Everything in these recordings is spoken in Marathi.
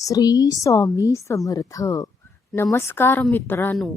श्री स्वामी समर्थ. नमस्कार मित्रांनो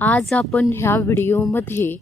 आज आपण ह्या व्हिडिओमध्ये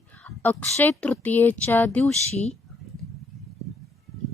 अक्षय तृतीयेच्या दिवशी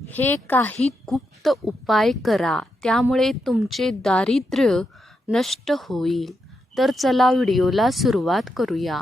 हे काही गुप्त उपाय करा त्यामुळे तुमचे दारिद्र्य नष्ट होईल. तर चला व्हिडिओला सुरुवात करूया.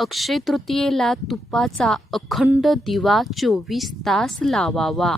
अक्षय तृतीयेला तुपाचा अखंड दिवा चोवीस तास लावावा.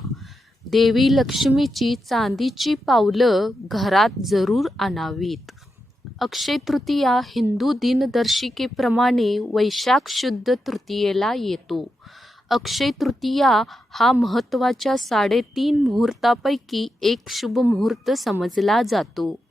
देवी लक्ष्मीची चांदीची पावलं घरात जरूर आणावीत. अक्षय तृतीया हिंदू दिनदर्शिकेप्रमाणे वैशाख शुद्ध तृतीयेला येतो. अक्षय तृतीया हा महत्त्वाच्या साडेतीन मुहूर्तापैकी एक शुभ मुहूर्त समजला जातो.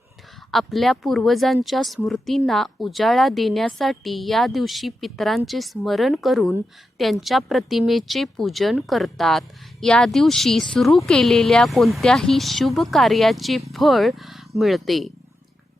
आपल्या पूर्वजांच्या स्मृतींना उजाळा देण्यासाठी या दिवशी पितरांचे स्मरण करून त्यांच्या प्रतिमेचे पूजन करतात. या दिवशी सुरू केलेल्या कोणत्याही शुभ कार्याचे फळ मिळते.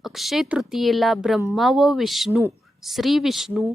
अक्षय तृतीयेला ब्रह्मा व विष्णू श्री विष्णू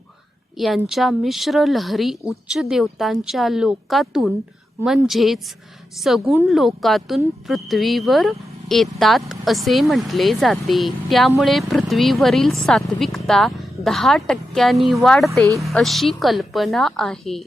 यांच्या मिश्र लहरी उच्च देवतांच्या लोकातून म्हणजेच सगुण लोकातून पृथ्वीवर येतात असे म्हटले जाते. त्यामुळे पृथ्वीवरील सात्विकता दहा टक्क्यांनी वाढते अशी कल्पना आहे.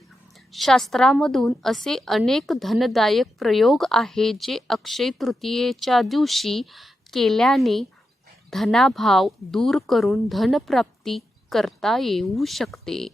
शास्त्रामधून असे अनेक धनदायक प्रयोग आहे जे अक्षय तृतीयेच्या दिवशी केल्याने धनाभाव दूर करून धनप्राप्ती करता येऊ शकते.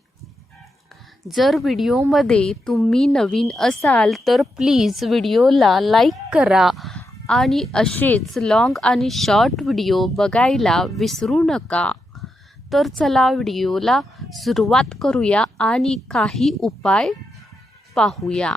जर व्हिडिओमध्ये तुम्ही नवीन असाल तर प्लीज व्हिडिओला लाईक करा आणि असेच लाँग आणि शॉर्ट व्हिडिओ बघायला विसरू नका. तर चला व्हिडिओला सुरुवात करूया आणि काही उपाय पाहूया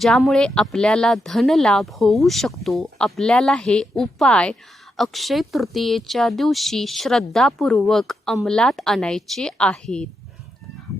ज्यामुळे आपल्याला धनलाभ होऊ शकतो. आपल्याला हे उपाय अक्षय तृतीयेच्या दिवशी श्रद्धापूर्वक अंमलात आणायचे आहेत.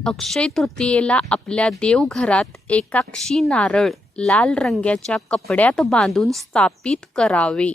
अक्षय तृतीयेला आपल्या देवघरात एकाक्षी नारळ लाल रंगाच्या कपड्यात बांधून स्थापित करावे.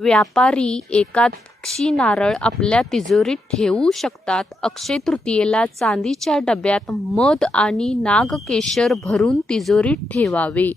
व्यापारी एकाक्षी नारळ आपल्या तिजोरीत ठेवू शकतात. अक्षय तृतीयेला चांदीच्या डब्यात मध आणि नागकेशर भरून तिजोरीत ठेवावे.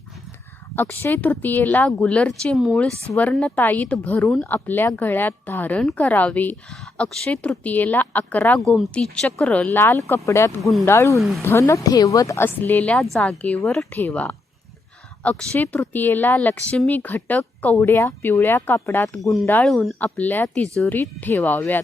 अक्षय तृतीयेला गुलरचे मूळ स्वर्णताईत भरून आपल्या गळ्यात धारण करावे. अक्षय तृतीयेला अकरा गोमती चक्र लाल कपड्यात गुंडाळून धन ठेवत असलेल्या जागेवर ठेवा. अक्षय तृतीयेला लक्ष्मी घटक कवड्या पिवळ्या कापडात गुंडाळून आपल्या तिजोरीत ठेवाव्यात.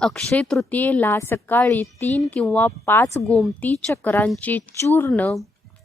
अक्षय तृतीयेला सकाळी तीन किंवा पाच गोमती चक्रांचे चूर्ण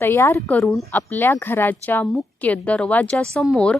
तयार करून आपल्या घराच्या मुख्य दरवाजासमोर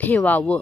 ठेवावं.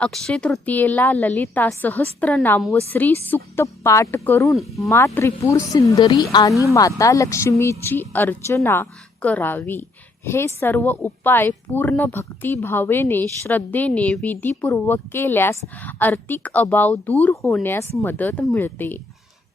अक्षय तृतीयेला ललिता सहस्त्रनाम व श्री सुक्त पाठ करून मा त्रिपूर सुंदरी आणि माता लक्ष्मीची अर्चना करावी. हे सर्व उपाय पूर्ण भक्तिभावेने श्रद्धेने विधीपूर्वक केल्यास आर्थिक अभाव दूर होण्यास मदत मिळते.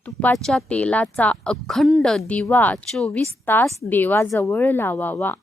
तुपाच्या तेलाचा अखंड दिवा चोवीस तास देवाजवळ लावावा.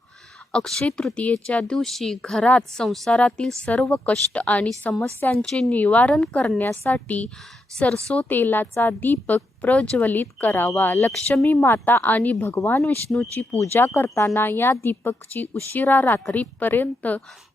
अक्षय तृतीयेच्या दिवशी घरात संसारातील सर्व कष्ट आणि समस्यांचे निवारण करण्यासाठी सरसो तेलाचा दीपक प्रज्वलित करावा. लक्ष्मी माता आणि भगवान विष्णूची पूजा करताना या दीपकची उशिरा रात्रीपर्यंत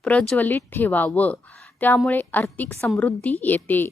प्रज्वलित ठेवावं. त्यामुळे आर्थिक समृद्धी येते.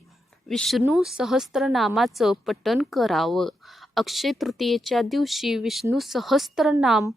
विष्णू सहस्त्रनामाचं पठण करावं. अक्षय तृतीयेच्या दिवशी विष्णू सहस्त्रनाम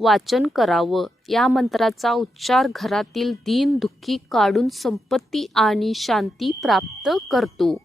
वाचन करावं. या मंत्राचा उच्चार घरातील दीन दुःखी काढून संपत्ती आणि शांती प्राप्त करतो.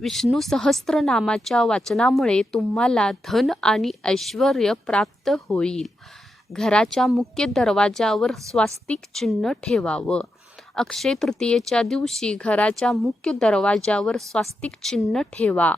विष्णू सहस्त्रनामाच्या वाचनामुळे तुम्हाला धन आणि ऐश्वर प्राप्त होईल. घराच्या मुख्य दरवाजावर स्वास्तिक चिन्ह ठेवावं. अक्षय तृतीयेच्या दिवशी घराच्या मुख्य दरवाजावर स्वास्तिक चिन्ह ठेवा.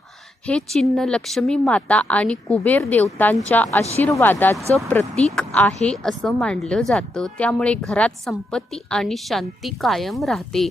हे चिन्ह लक्ष्मी माता आणि कुबेर देवतांच्या आशीर्वादाचं प्रतीक आहे असं मानलं जातं. त्यामुळे घरात संपत्ती आणि शांती कायम राहते.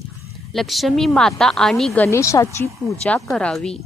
लक्ष्मी माता आणि गणेशाची पूजा करावी.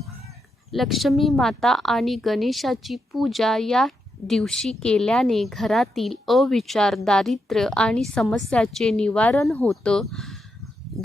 लक्ष्मी माता आणि गणेशाची पूजा या दिवशी केल्याने घरातील अविचार दारिद्र्य आणि समस्याचे निवारण होतं.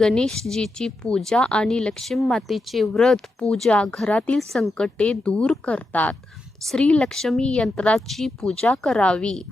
गणेशजीची पूजा आणि लक्ष्मी मातेचे व्रत पूजा घरातील संकटे दूर करतात. श्री लक्ष्मी यंत्राची पूजा करावी.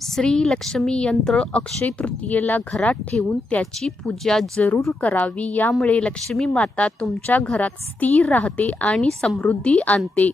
श्री लक्ष्मी यंत्र अक्षय तृतीयेला घरात ठेवून त्याची पूजा जरूर करावी. यामुळे लक्ष्मी माता तुमच्या घरात स्थिर राहते आणि समृद्धी आणते.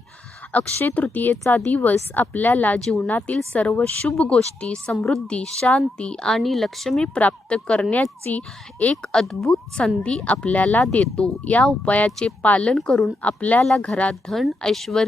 अक्षय तृतीयेचा दिवस आपल्याला जीवनातील सर्व शुभ गोष्टी समृद्धी शांती आणि लक्ष्मी प्राप्त करण्याची एक अद्भुत संधी आपल्याला देतो. या उपायाचे पालन करून आपल्याला घरात धन ऐश्वर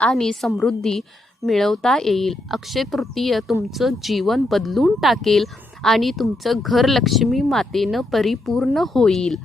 आणि समृद्धी मिळवता येईल. अक्षय तृतीय तुमचं जीवन बदलून टाकेल. आणि तुमचं घर लक्ष्मी मातेनं परिपूर्ण होईल.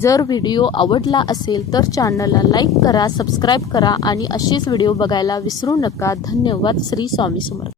जर व्हिडिओ आवडला असेल तर चॅनलला लाईक करा सबस्क्राईब करा आणि असेच व्हिडिओ बघायला विसरू नका. धन्यवाद. श्री स्वामी समर्थ.